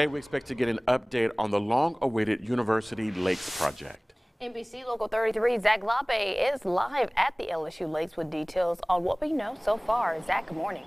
And we expect to get an update on the long-awaited University Lakes project. NBC Local 33 Zach Labe is live at the LSU Lakes with details on what we know so far. Zach, good morning.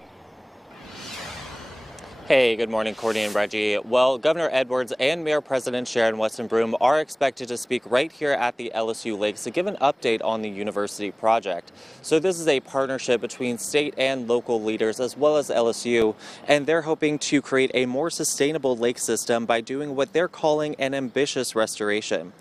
Hey, good morning, Courtney and Reggie. Well, Governor Edwards and Mayor President Sharon Weston Broome are expected to speak right here at the LSU Lakes to give an update on the university project. So this is a partnership between state and local leaders as well as LSU, and they're hoping to create a more sustainable lake system by doing what they're calling an ambitious restoration.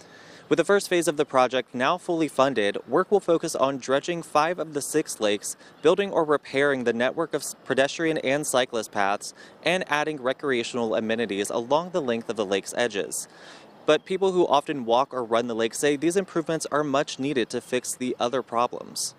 With the first phase of the project now fully funded, work will focus on dredging five of the six lakes, building or repairing the network of pedestrian and cyclist paths, and adding recreational amenities along the length of the lake's edges. But people who often walk or run the lake say these improvements are much needed to fix the other problems.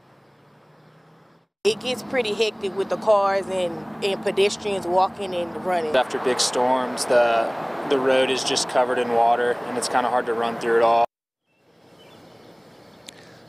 It gets pretty hectic with the cars and, and pedestrians walking and running. After big storms, the the road is just covered in water and it's kind of hard to run through it all.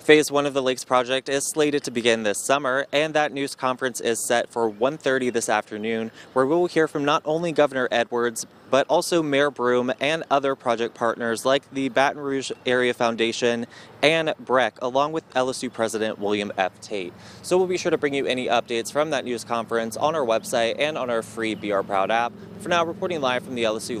Phase one of the Lakes project is slated to begin this summer, and that news conference is set for 1.30 this afternoon, where we will hear from not only Governor Edwards, but also Mayor Broome and other project partners like the Baton Rouge Area Foundation and BREC, along with LSU President William F. Tate. So we'll be sure to bring you any updates from that news conference on our website and on our free BR Proud app. For now, reporting live from the LSU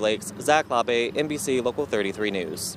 Lakes, Zach Labe, NBC Local 33 News.